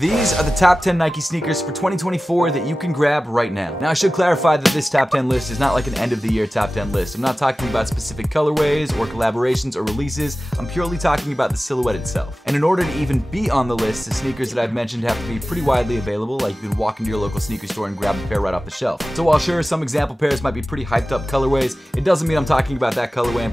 These are the top 10 Nike sneakers for 2024 that you can grab right now. Now I should clarify that this top 10 list is not like an end of the year top 10 list. I'm not talking about specific colorways or collaborations or releases. I'm purely talking about the silhouette itself. And in order to even be on the list, the sneakers that I've mentioned have to be pretty widely available, like you can walk into your local sneaker store and grab a pair right off the shelf. So while sure, some example pairs might be pretty hyped up colorways, it doesn't mean I'm talking about that colorway in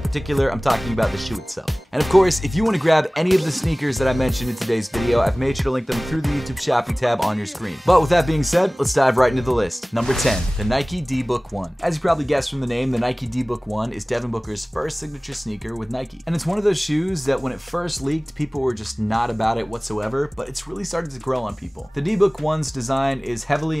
particular, I'm talking about the shoe itself. And of course, if you want to grab any of the sneakers that I mentioned in today's video, I've made sure to link them through the YouTube shopping tab on your screen. But with that being said, let's dive right into the list. Number 10, the Nike D-Book 1. As you probably guessed from the name, the Nike D-Book 1 is Devin Booker's first signature sneaker with Nike. And it's one of those shoes that when it first leaked, people were just not about it whatsoever, but it's really started to grow on people. The D-Book 1's design is heavily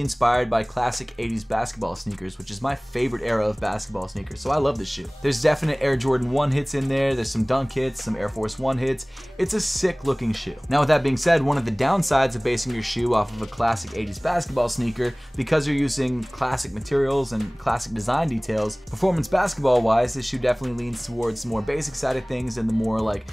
inspired by classic 80s basketball sneakers, which is my favorite era of basketball sneakers, so I love this shoe. There's definite Air Jordan 1 hits in there, there's some dunk hits, some Air Force 1 hits. It's a sick looking shoe. Now with that being said, one of the downsides of basing your shoe off of a classic 80s basketball sneaker, because you're using classic materials and classic design details, performance basketball wise, this shoe definitely leans towards the more basic side of things and the more like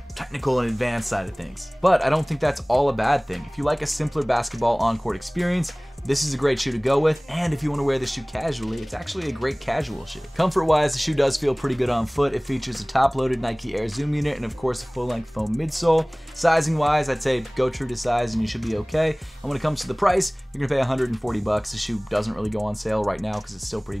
technical and advanced side of things. But I don't think that's all a bad thing. If you like a simpler basketball on-court experience, this is a great shoe to go with, and if you want to wear this shoe casually, it's actually a great casual shoe. Comfort-wise, the shoe does feel pretty good on foot. It features a top-loaded Nike Air Zoom unit and of course a full-length foam midsole. Sizing-wise, I'd say go true to size and you should be okay. And when it comes to the price, you're gonna pay 140 bucks. The shoe doesn't really go on sale right now because it's still pretty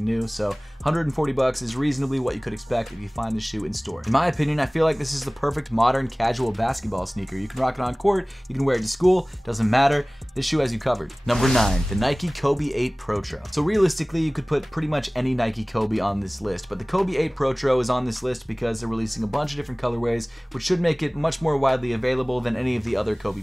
new, so 140 bucks is reasonably what you could expect if you find the shoe in store. In my opinion, I feel like this is the perfect modern casual basketball sneaker. You can rock it on court, you can wear it to school, doesn't matter. This shoe has you covered. Number nine, the Nike Kobe 8 Protro. So realistically, you could put pretty much any Nike Kobe on this list, but the Kobe 8 Protro is on this list because they're releasing a bunch of different colorways, which should make it much more widely available than any of the other Kobe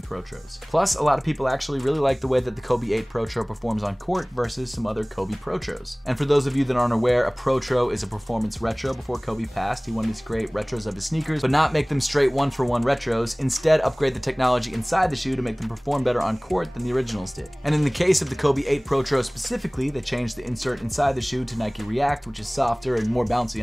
Protros. Plus, a lot of people actually really like the way that the Kobe 8 Protro performs on court versus some other Kobe Protros. And for those of you that aren't aware, a Protro is a performance retro. Before Kobe passed, he wanted to create retros of his sneakers, but not make them straight one-for-one -one retros. Instead, upgrade the technology inside the shoe to make them perform better on court than the originals did. And in the case of the Kobe 8 Protro specifically, they changed the insert inside the shoe to Nike React, which is softer and more bouncy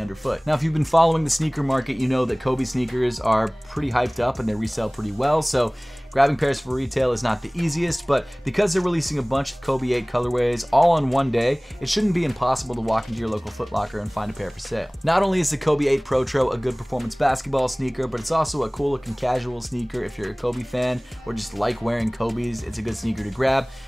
underfoot. Now, if you've been following the sneaker market, you know that Kobe sneakers are pretty hyped up and they resell pretty well, so Grabbing pairs for retail is not the easiest, but because they're releasing a bunch of Kobe 8 colorways all on one day, it shouldn't be impossible to walk into your local Foot Locker and find a pair for sale. Not only is the Kobe 8 Protro a good performance basketball sneaker, but it's also a cool looking casual sneaker if you're a Kobe fan or just like wearing Kobe's, it's a good sneaker to grab.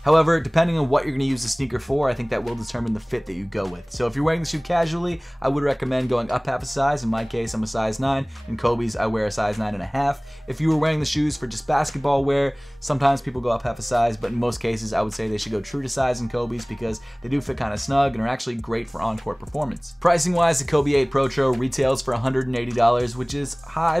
However, depending on what you're going to use the sneaker for, I think that will determine the fit that you go with. So if you're wearing the shoe casually, I would recommend going up half a size. In my case, I'm a size 9. In Kobe's, I wear a size 9.5. If you were wearing the shoes for just basketball wear, sometimes people go up half a size, but in most cases, I would say they should go true to size in Kobe's because they do fit kind of snug and are actually great for on-court performance. Pricing wise, the Kobe 8 Protro retails for $180, which is high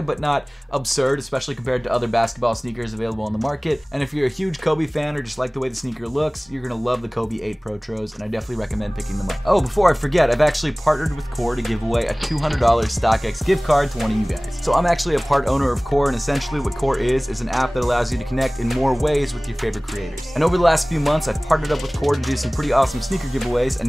but not absurd, especially compared to other basketball sneakers available on the market. And if you're a huge Kobe fan or just like the way the sneaker looks, you're gonna love the Kobe 8 Protros, and I definitely recommend picking them up. Oh, before I forget, I've actually partnered with Kor to give away a $200 StockX gift card to one of you guys. So I'm actually a part owner of Kor, and essentially what Kor is, is an app that allows you to connect in more ways with your favorite creators. And over the last few months, I've partnered up with Kor to do some pretty awesome sneaker giveaways, and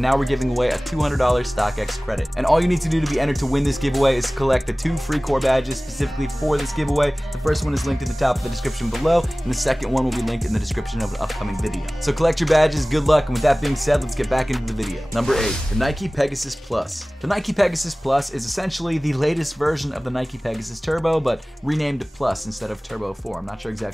now we're giving away a $200 StockX credit. And all you need to do to be entered to win this giveaway is collect the two free Kor badges specifically for this giveaway. The first one is linked at the top of the description below, and the second one will be linked in the description of an upcoming video. So collect your badges, good luck, and with that being said, let's get back into the video. Number 8. The Nike Pegasus Plus. The Nike Pegasus Plus is essentially the latest version of the Nike Pegasus Turbo, but renamed Plus instead of Turbo 4. I'm not sure exactly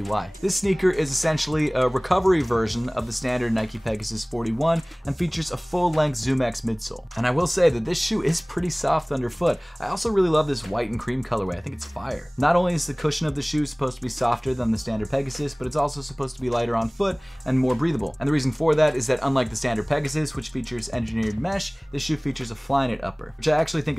why. This sneaker is essentially a recovery version of the standard Nike Pegasus 41 and features a full-length ZoomX midsole. And I will say that this shoe is pretty soft underfoot. I also really love this white and cream colorway. I think it's fire. Not only is the cushion of the shoe supposed to be softer than the standard Pegasus, but it's also supposed to be lighter on foot and more breathable. And the reason for that is that unlike the standard Pegasus, which features engineered mesh, this shoe features a Flyknit upper, which I actually think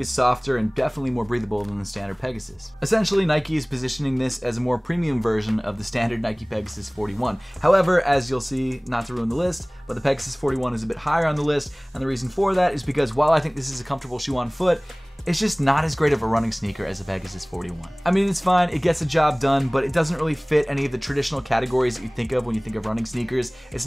is softer and definitely more breathable than the standard Pegasus. Essentially, Nike is positioning this as a more premium version of the standard Nike Pegasus 41. However, as you'll see, not to ruin the list, but the Pegasus 41 is a bit higher on the list, and the reason for that is because while I think this is a comfortable shoe on foot, it's just not as great of a running sneaker as the Pegasus 41. I mean, it's fine, it gets the job done, but it doesn't really fit any of the traditional categories that you think of when you think of running sneakers. It's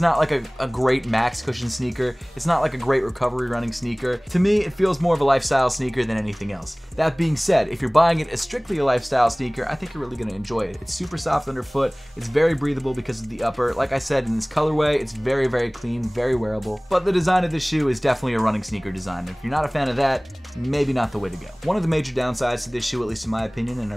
not like a, a great max cushion sneaker. It's not like a great recovery running sneaker. To me, it feels more of a lifestyle sneaker than anything else. That being said, if you're buying it as strictly a lifestyle sneaker, I think you're really gonna enjoy it. It's super soft underfoot, it's very breathable because of the upper. Like I said, in this colorway, it's very, very clean, very wearable. But the design of this shoe is definitely a running sneaker design. If you're not a fan of that, maybe not the way to go. One of the major downsides to this shoe, at least in my opinion, and I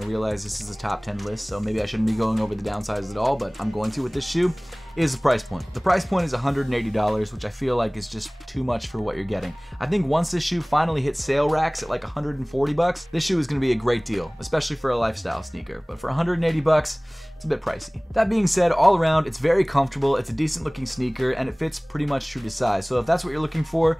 realize this is a top 10 list, so maybe I shouldn't be going over the downsides at all, but I'm going to with this shoe, is the price point. The price point is $180, which I feel like is just too much for what you're getting. I think once this shoe finally hits sale racks at like 140 bucks, this shoe is gonna be a great deal, especially for a lifestyle sneaker. But for 180 bucks, it's a bit pricey. That being said, all around, it's very comfortable, it's a decent looking sneaker, and it fits pretty much true to size. So if that's what you're looking for,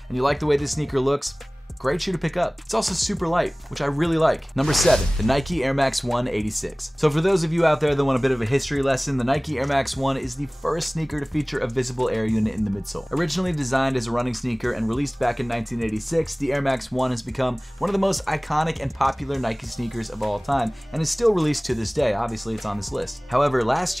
and you like the way this sneaker looks, Great shoe to pick up. It's also super light, which I really like. Number seven, the Nike Air Max 186. So for those of you out there that want a bit of a history lesson, the Nike Air Max 1 is the first sneaker to feature a visible air unit in the midsole. Originally designed as a running sneaker and released back in 1986, the Air Max 1 has become one of the most iconic and popular Nike sneakers of all time, and is still released to this day. Obviously, it's on this list. However, last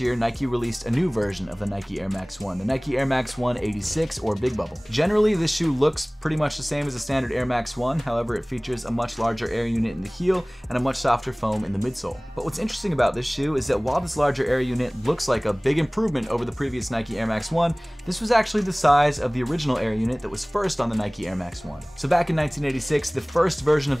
year, Nike released a new version of the Nike Air Max 1, the Nike Air Max 1 86 or Big Bubble. Generally, this shoe looks pretty much the same as a standard Air Max 1, however, it features a much larger air unit in the heel and a much softer foam in the midsole. But what's interesting about this shoe is that while this larger air unit looks like a big improvement over the previous Nike Air Max 1, this was actually the size of the original air unit that was first on the Nike Air Max 1. So back in 1986, the first version of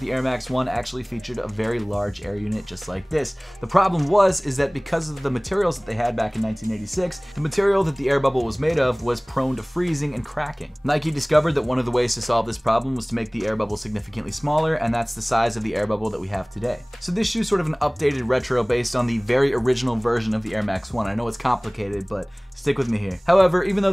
the Air Max 1 actually featured a very large air unit just like this. The problem was is that because of the materials that they had back in 1986, the material that the air bubble was made of was prone to freezing and cracking. Nike discovered that one of the ways to solve this problem was to make the air bubble significantly smaller, and that's the size of the air bubble that we have today. So this shoe is sort of an updated retro based on the very original version of the Air Max 1. I know it's complicated, but Stick with me here. However, even though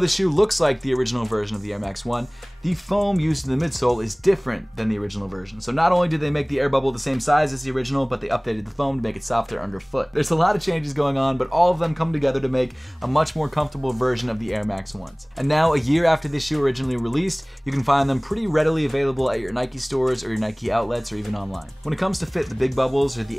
the shoe looks like the original version of the Air Max 1, the foam used in the midsole is different than the original version. So not only did they make the air bubble the same size as the original, but they updated the foam to make it softer underfoot. There's a lot of changes going on, but all of them come together to make a much more comfortable version of the Air Max 1s. And now, a year after this shoe originally released, you can find them pretty readily available at your Nike stores or your Nike outlets or even online. When it comes to fit, the big bubbles or the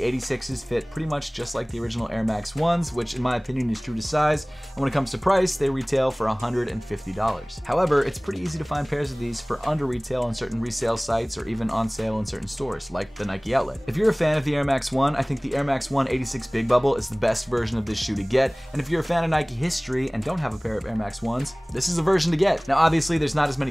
86s fit pretty much just like the original Air Max 1s, which in my opinion is true to size. And when it comes to price, they retail for $150. However, it's pretty easy to find pairs of these for under retail on certain resale sites or even on sale in certain stores, like the Nike Outlet. If you're a fan of the Air Max 1, I think the Air Max 1 86 Big Bubble is the best version of this shoe to get, and if you're a fan of Nike history and don't have a pair of Air Max 1s, this is a version to get. Now obviously there's not as many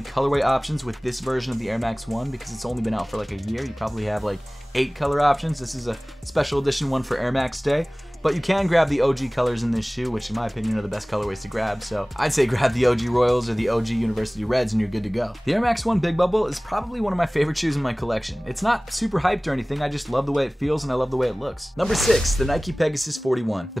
colorway options with this version of the Air Max 1 because it's only been out for like a year. You probably have like eight color options. This is a special edition one for Air Max Day. But you can grab the OG colors in this shoe, which in my opinion are the best colorways to grab. So I'd say grab the OG Royals or the OG University Reds and you're good to go. The Air Max 1 Big Bubble is probably one of my favorite shoes in my collection. It's not super hyped or anything, I just love the way it feels and I love the way it looks. Number 6, the Nike Pegasus 41. The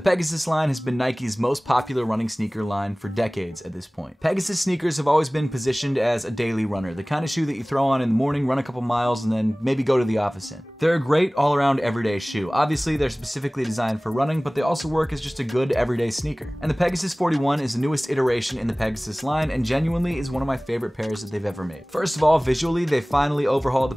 Pegasus line has been Nike's most popular running sneaker line for decades at this point. Pegasus sneakers have always been positioned as a daily runner, the kind of shoe that you throw on in the morning, run a couple miles, and then maybe go to the office in. They're a great all-around everyday shoe. Obviously, they're specifically designed for running, but they also work as just a good everyday sneaker. And the Pegasus 41 is the newest iteration in the Pegasus line and genuinely is one of my favorite pairs that they've ever made. First of all, visually, they finally overhauled the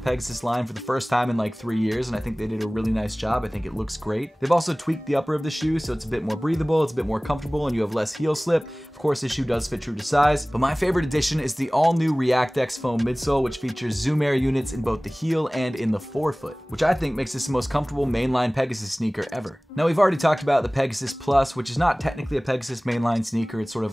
Pegasus line for the first time in like three years and I think they did a really nice job. I think it looks great. They've also tweaked the upper of the shoe so it's a bit more breathable, it's a bit more comfortable and you have less heel slip. Of course, this shoe does fit true to size, but my favorite addition is the all new ReactX foam midsole which features Zoom Air units in both the heel and in the forefoot, which I think makes this the most comfortable mainline Pegasus sneaker ever. Now we've already talked about the Pegasus Plus, which is not technically a Pegasus mainline sneaker. It's sort of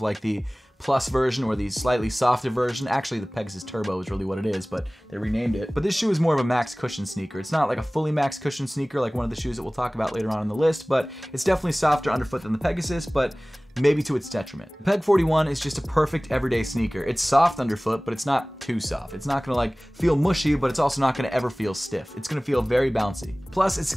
like the Plus version or the slightly softer version. Actually, the Pegasus Turbo is really what it is, but they renamed it. But this shoe is more of a max cushion sneaker. It's not like a fully max cushion sneaker like one of the shoes that we'll talk about later on in the list, but it's definitely softer underfoot than the Pegasus, but maybe to its detriment. The Peg 41 is just a perfect everyday sneaker. It's soft underfoot, but it's not too soft. It's not gonna like feel mushy, but it's also not gonna ever feel stiff. It's gonna feel very bouncy. Plus, it's the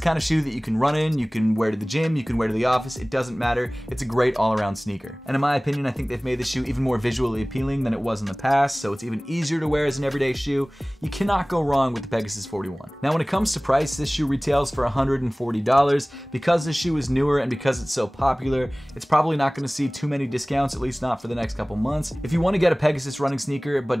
kind of shoe that you can run in, you can wear to the gym, you can wear to the office, it doesn't matter. It's a great all-around sneaker. And in my opinion, I think they've made the shoe even more visually appealing than it was in the past, so it's even easier to wear as an everyday shoe. You cannot go wrong with the Pegasus 41. Now, when it comes to price, this shoe retails for $140. Because this shoe is newer and because it's so popular, it's probably not gonna see too many discounts, at least not for the next couple months. If you want to get a Pegasus running sneaker but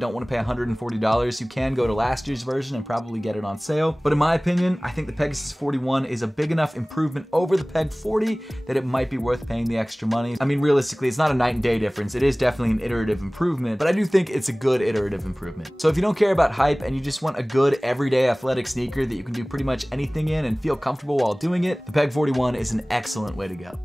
don't want to pay $140, you can go to last year's version and probably get it on sale. But in my opinion, I think the Pegasus 41 is a big enough improvement over the Peg 40 that it might be worth paying the extra money. I mean, realistically, it's not a night and day difference. It is definitely an iterative improvement, but I do think it's a good iterative improvement. So if you don't care about hype and you just want a good everyday athletic sneaker that you can do pretty much anything in and feel comfortable while doing it, the Peg 41 is an excellent way to go.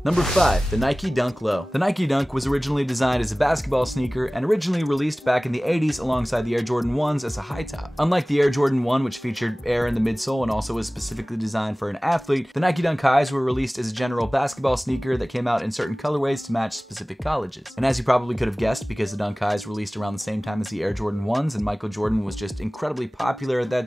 Number five, the Nike Dunk Low. The Nike Dunk was originally designed as a basketball sneaker and originally released back in the 80s alongside the Air Jordan 1s as a high top. Unlike the Air Jordan 1, which featured air in the midsole and also was specifically designed for an athlete, the Nike Dunk Highs were released as a general basketball sneaker that came out in certain colorways to match specific colleges. And as you probably could have guessed, because the Dunk Highs released around the same time as the Air Jordan 1s and Michael Jordan was just incredibly popular at that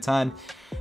time,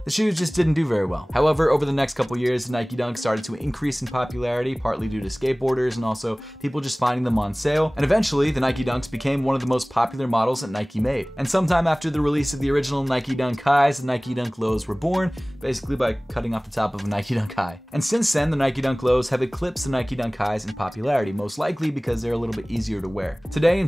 the shoes just didn't do very well. However, over the next couple years, the Nike Dunk started to increase in popularity, partly due to skateboarders and also people just finding them on sale. And eventually, the Nike Dunks became one of the most popular models that Nike made. And sometime after the release of the original Nike Dunk Highs, the Nike Dunk Lows were born, basically by cutting off the top of a Nike Dunk High. And since then, the Nike Dunk Lows have eclipsed the Nike Dunk Highs in popularity, most likely because they're a little bit easier to wear. Today, in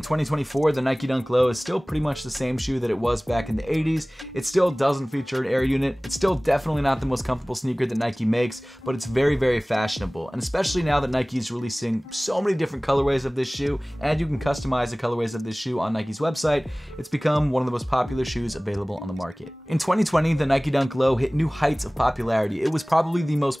2024, the Nike Dunk Low is still pretty much the same shoe that it was back in the 80s. It still doesn't feature an air unit. It's still definitely not the most comfortable sneaker that Nike makes, but it's very, very fashionable. And especially now that Nike is releasing so many different colorways of this shoe, and you can customize the colorways of this shoe on Nike's website, it's become one of the most popular shoes available on the market. In 2020, the Nike Dunk Low hit new heights of popularity. It was probably the most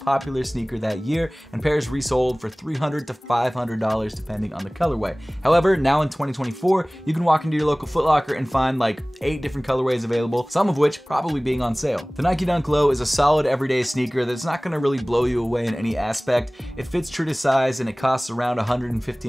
popular sneaker that year, and pairs resold for $300 to $500 depending on the colorway. However, now in 2024, you can walk into your local Foot Locker and find like eight different colorways available, some of which probably being on sale. The Nike Dunk Low is a solid everyday sneaker that's not gonna really blow you away in any aspect. It fits true to size and it costs around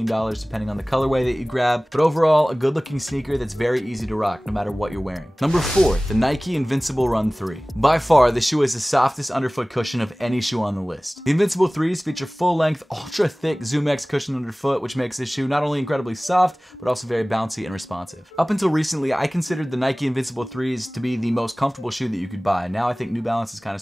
$115 depending on the colorway that you grab, but overall, a good looking sneaker that's very easy to rock no matter what you're wearing. Number four, the Nike Invincible Run 3. By far, the shoe is the softest underfoot cushion of any shoe on the list. The Invincible 3s feature full length, ultra thick ZoomX cushion underfoot, which makes this shoe not only incredibly soft, but also very bouncy and responsive. Up until recently, I considered the Nike Invincible 3s to be the most comfortable shoe that you could buy. Now I think New Balance has kind of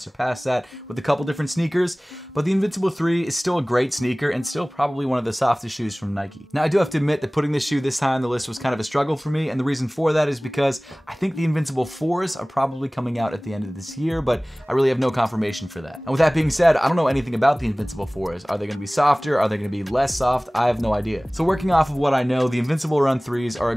surpassed that with a couple different sneakers, but the Invincible 3 is still a great sneaker and still probably one of the softest shoes from Nike. Now I do have to admit that putting this shoe this high on the list was kind of a struggle for me, and the reason for that is because I think the Invincible 4s are probably coming out at the end of this year, but I really have no confirmation for that. And with that being said, I don't know anything about the Invincible 4s. Are they gonna be softer? Are they gonna be less soft? I have no idea. So working off of what I know, the Invincible Run 3s are a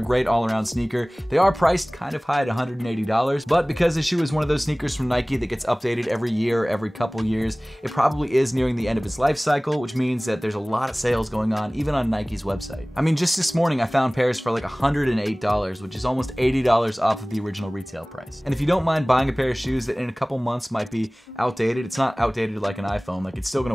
great all-around sneaker. They are priced kind of high at $180, but because this shoe is one of those sneakers from Nike that gets updated every year, every couple years, it probably is nearing the end of its life cycle, which means that there's a lot of sales going on even on Nike's website. I mean, just this morning I found pairs for like $108, which is almost $80 off of the original retail price. And if you don't mind buying a pair of shoes that in a couple months might be outdated, it's not outdated like an iPhone, like it's still gonna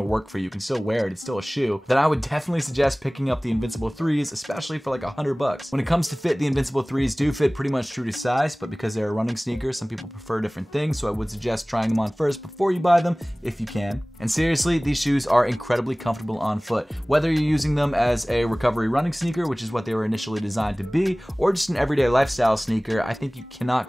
work for you, you can still wear it, it's still a shoe, then I would definitely suggest picking up the Invincible 3s, especially for like a hundred bucks. When it comes to fit, the Invincible 3s do fit pretty much true to size, but because they're a running sneaker, some people prefer different things, so I would suggest trying them on first before you buy them, if you can. And seriously, these shoes are incredibly comfortable on foot. Whether you're using them as a recovery running sneaker, which is what they were initially designed to be, or just an everyday lifestyle sneaker, I think you cannot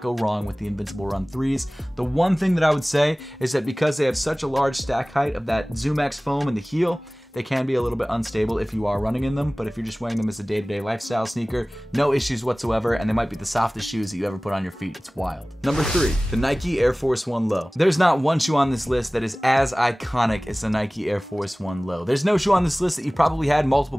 go wrong with the Invincible Run 3s. The one thing that I would say is that because they have such a large stack height of that ZoomX foam in the heel, they can be a little bit unstable if you are running in them, but if you're just wearing them as a day-to-day lifestyle sneaker, no issues whatsoever, and they might be the softest shoes that you ever put on your feet. It's wild. Number three, the Nike Air Force One Low. There's not one shoe on this list that is as iconic as the Nike Air Force One Low. There's no shoe on this list that you probably had multiple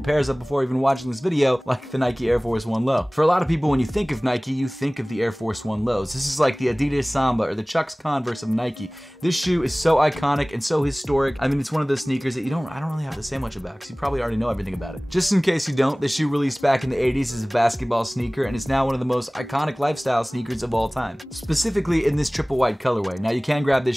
pairs of before even watching this video, like the Nike Air Force One Low. For a lot of people, when you think of Nike, you think of the Air Force One Lows. This is like the Adidas Samba or the Chuck's Converse of Nike. This shoe is so iconic and so historic. I mean, it's one of those sneakers that you don't, I don't really have to say much you probably already know everything about it. Just in case you don't, this shoe released back in the 80s as a basketball sneaker and is now one of the most iconic lifestyle sneakers of all time. Specifically in this triple white colorway. Now you can grab this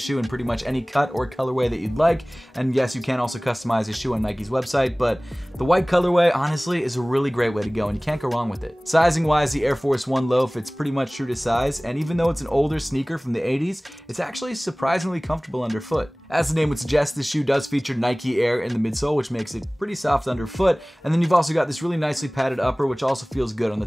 shoe in pretty much any cut or colorway that you'd like, and yes, you can also customize this shoe on Nike's website, but the white colorway, honestly, is a really great way to go and you can't go wrong with it. Sizing wise, the Air Force One Low fits pretty much true to size, and even though it's an older sneaker from the 80s, it's actually surprisingly comfortable underfoot. As the name would suggest, this shoe does feature Nike Air in the midsole, which makes it pretty soft underfoot, and then you've also got this really nicely padded upper, which also feels good on the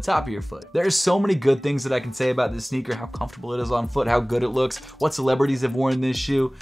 top of your foot. There's so many good things that I can say about this sneaker, how comfortable it is on foot, how good it looks, what celebrities have worn this shoe,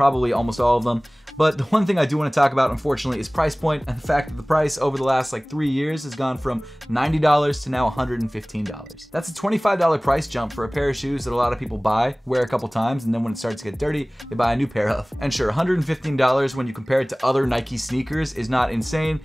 probably almost all of them. But the one thing I do want to talk about, unfortunately, is price point and the fact that the price over the last like three years has gone from $90 to now $115. That's a $25 price jump for a pair of shoes that a lot of people buy, wear a couple times, and then when it starts to get dirty, they buy a new pair of. And sure, $115 when you compare it to other Nike sneakers is not insane,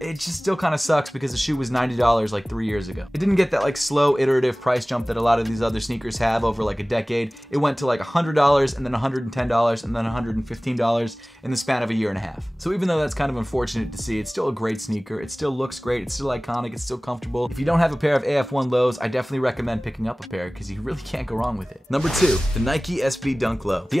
it just still kind of sucks because the shoe was $90 like three years ago. It didn't get that like slow iterative price jump that a lot of these other sneakers have over like a decade. It went to like $100 and then $110 and then $115 in the span of a year and a half. So even though that's kind of unfortunate to see, it's still a great sneaker. It still looks great. It's still iconic. It's still comfortable. If you don't have a pair of AF1 lows, I definitely recommend picking up a pair because you really can't go wrong with it. Number two, the Nike SB Dunk Low. The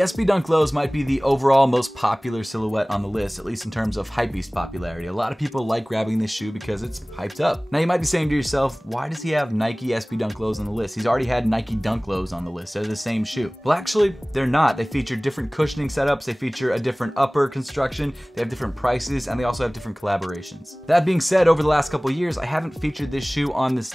SB Dunk Lows might be the overall most popular silhouette on the list, at least in terms of hypebeast popularity. A lot of people like grabbing this shoe because it's hyped up. Now you might be saying to yourself, why does he have Nike SB Dunk Lows on the list? He's already had Nike Dunk Lows on the list. They're the same shoe. Well, actually, they're not. They feature different cushioning setups. They feature a different upper construction. They have different prices and they also have different collaborations. That being said, over the last couple years, I haven't featured this shoe on this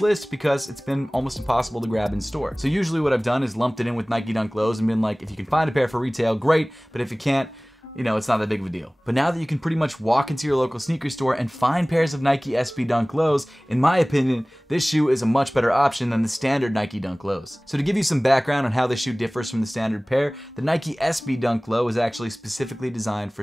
list because it's been almost impossible to grab in store. So usually what I've done is lumped it in with Nike Dunk Lows and been like, if you can find a pair for retail, great. But if you can't, you know, it's not that big of a deal. But now that you can pretty much walk into your local sneaker store and find pairs of Nike SB Dunk Lows, in my opinion, this shoe is a much better option than the standard Nike Dunk Lows. So to give you some background on how this shoe differs from the standard pair, the Nike SB Dunk Low is actually specifically designed for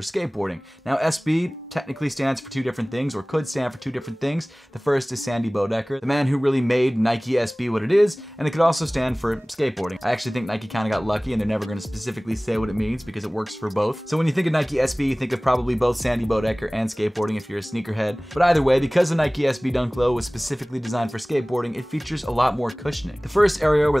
skateboarding. Now SB technically stands for two different things, or could stand for two different things. The first is Sandy Bodecker, the man who really made Nike SB what it is, and it could also stand for skateboarding. I actually think Nike kind of got lucky and they're never going to specifically say what it means because it works for both. So when you think of Nike SB, you think of probably both Sandy Bodecker and skateboarding if you're a sneakerhead. But either way, because the Nike SB Dunk Low was specifically designed for skateboarding, it features a lot more cushioning. The first area where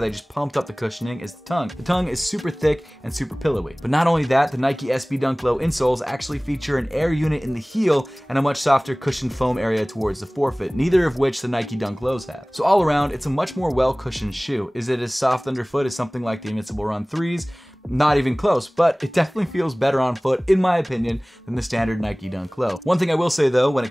they just pumped up the cushioning is the tongue. The tongue is super thick and super pillowy. But not only that, the Nike SB Dunk Low insoles actually feature an air unit in the heel and a much softer cushioned foam area towards the forefoot, neither of which the Nike Dunk Lows have. So all around, it's a much more well-cushioned shoe. Is it as soft underfoot as something like the Invincible Run 3s? not even close, but it definitely feels better on foot, in my opinion, than the standard Nike Dunk Low. One thing I will say though, when it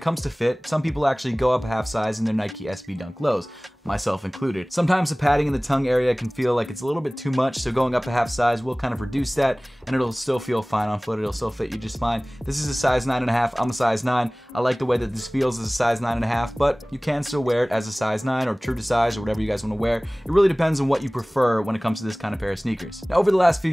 comes to fit, some people actually go up a half size in their Nike SB Dunk Lows myself included. Sometimes the padding in the tongue area can feel like it's a little bit too much, so going up a half size will kind of reduce that, and it'll still feel fine on foot. It'll still fit you just fine. This is a size 9.5. I'm a size 9. I like the way that this feels as a size 9.5, but you can still wear it as a size 9 or true to size or whatever you guys want to wear. It really depends on what you prefer when it comes to this kind of pair of sneakers. Now, over the last few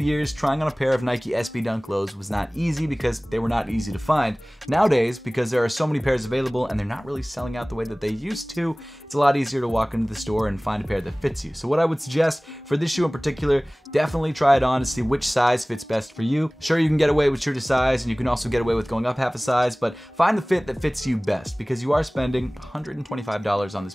years, trying on a pair of Nike SB Dunk Lows was not easy because they were not easy to find. Nowadays, because there are so many pairs available and they're not really selling out the way that they used to, it's a lot easier to walk into the store and find a pair that fits you. So what I would suggest for this shoe in particular, definitely try it on to see which size fits best for you. Sure, you can get away with true to size and you can also get away with going up half a size, but find the fit that fits you best because you are spending $125 on this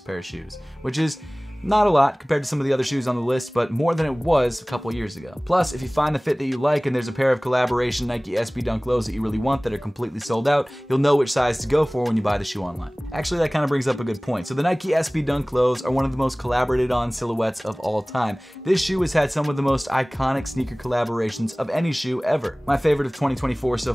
pair of shoes, which is not a lot compared to some of the other shoes on the list, but more than it was a couple years ago. Plus, if you find the fit that you like and there's a pair of collaboration Nike SB Dunk Lows that you really want that are completely sold out, you'll know which size to go for when you buy the shoe online. Actually, that kind of brings up a good point. So the Nike SB Dunk Lows are one of the most collaborated on silhouettes of all time. This shoe has had some of the most iconic sneaker collaborations of any shoe ever. My favorite of 2024 so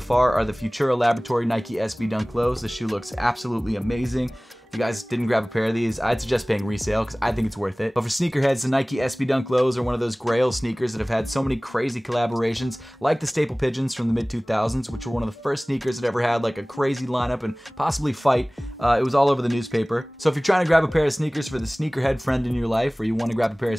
far are the Futura Laboratory Nike SB Dunk Lows. The shoe looks absolutely amazing. You guys didn't grab a pair of these, I'd suggest paying resale because I think it's worth it. But for sneakerheads, the Nike SB Dunk Lows are one of those grail sneakers that have had so many crazy collaborations, like the Staple Pigeons from the mid 2000s, which were one of the first sneakers that ever had like a crazy lineup and possibly fight. Uh, it was all over the newspaper. So if you're trying to grab a pair of sneakers for the sneakerhead friend in your life, or you want to grab a pair of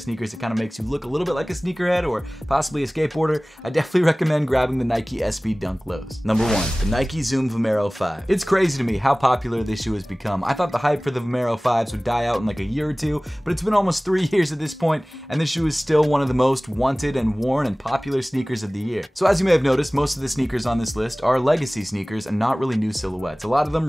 sneakers that kind of makes you look a little bit like a sneakerhead or possibly a skateboarder, I definitely recommend grabbing the Nike SB Dunk Lows. Number one, the Nike Zoom Vomero 5. It's crazy to me how popular this shoe has become. I thought the hype for the Vomero 5s would die out in like a year or two, but it's been almost three years at this point, and this shoe is still one of the most wanted and worn and popular sneakers of the year. So as you may have noticed, most of the sneakers on this list are legacy sneakers and not really new silhouettes. A lot of them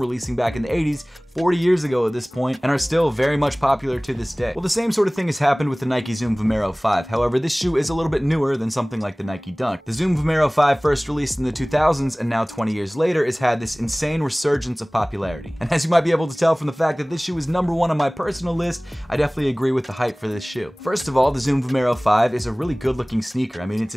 releasing back in the 80s, 40 years ago at this point, and are still very much popular to this day. Well, the same sort of thing has happened with the Nike Zoom Vomero 5. However, this shoe is a little bit newer than something like the Nike Dunk. The Zoom Vomero 5 first released in the 2000s, and now 20 years later, has had this insane resurgence of popularity. And as you might be able to tell from the fact fact that this shoe is number one on my personal list, I definitely agree with the hype for this shoe. First of all, the Zoom Vomero 5 is a really good looking sneaker. I mean, its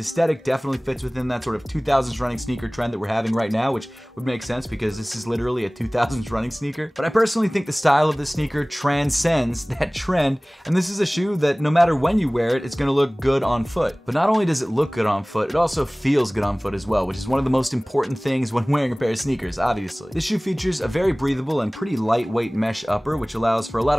aesthetic definitely fits within that sort of 2000s running sneaker trend that we're having right now, which would make sense because this is literally a 2000s running sneaker. But I personally think the style of this sneaker transcends that trend, and this is a shoe that no matter when you wear it, it's gonna look good on foot. But not only does it look good on foot, it also feels good on foot as well, which is one of the most important things when wearing a pair of sneakers, obviously. This shoe features a very breathable and pretty lightweight mesh upper, which allows for a lot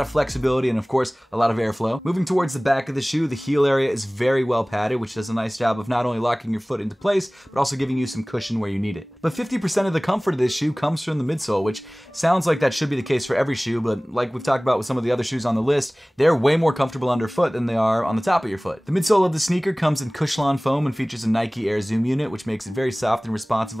of flexibility and of course, a lot of airflow. Moving towards the back of the shoe, the heel area is very well padded, which does a nice job of not only locking your foot into place, but also giving you some cushion where you need it. But 50% of the comfort of this shoe comes from the midsole, which sounds like that should be the case for every shoe, but like we've talked about with some of the other shoes on the list, they're way more comfortable underfoot than they are on the top of your foot. The midsole of the sneaker comes in Cushlon foam and features a Nike Air Zoom unit, which makes it very soft and responsive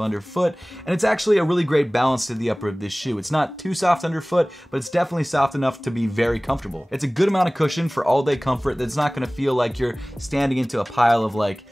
underfoot, and it's actually a really great balance to the upper of this shoe. It's not too soft underfoot, but it's definitely soft enough to be very comfortable. It's a good amount of cushion for all day comfort that's not gonna feel like you're standing into a pile of like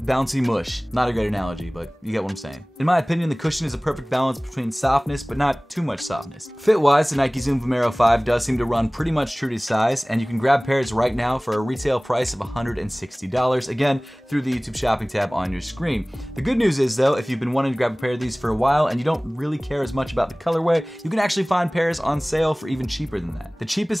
bouncy mush. Not a great analogy, but you get what I'm saying. In my opinion, the cushion is a perfect balance between softness, but not too much softness. Fit-wise, the Nike Zoom Vomero 5 does seem to run pretty much true to size, and you can grab pairs right now for a retail price of $160, again, through the YouTube shopping tab on your screen. The good news is though, if you've been wanting to grab a pair of these for a while and you don't really care as much about the colorway, you can actually find pairs on sale for even cheaper than that. The cheapest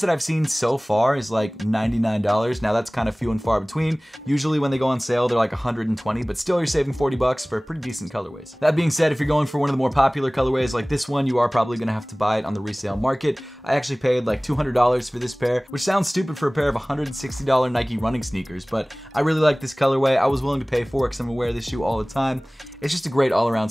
that I've seen so far is like $99. Now that's kind of few and far between. Usually when they go on sale, they're like 120, but still you're saving 40 bucks for pretty decent colorways. That being said, if you're going for one of the more popular colorways like this one, you are probably gonna have to buy it on the resale market. I actually paid like $200 for this pair, which sounds stupid for a pair of $160 Nike running sneakers, but I really like this colorway. I was willing to pay for it because I'm gonna wear this shoe all the time. It's just a great all-around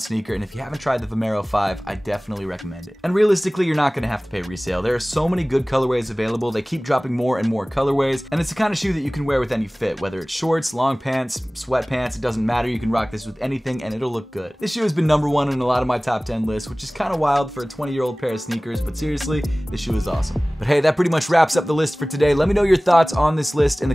sneaker, and if you haven't tried the Vomero 5, I definitely recommend it. And realistically, you're not gonna have to pay resale. There are so many good colorways available. They keep dropping more and more colorways, and it's the kind of shoe that you can wear with any fit, whether it's shorts, long pants, sweatpants, it doesn't matter. You can rock this with anything, and it'll look good. This shoe has been number one in a lot of my top 10 lists, which is kind of wild for a 20-year-old pair of sneakers, but seriously, this shoe is awesome. But hey, that pretty much wraps up the list for today. Let me know your thoughts on this list in the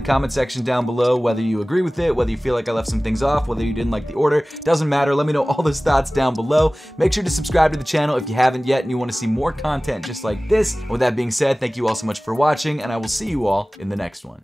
comment section down below, whether you agree with it, whether you feel like I left some things off, whether you didn't like the order, doesn't matter. Let me know all those thoughts down below. Make sure to subscribe to the channel if you haven't yet and you want to see more content just like this. With that being said, thank you all so much for watching, and I will see you all in the next one.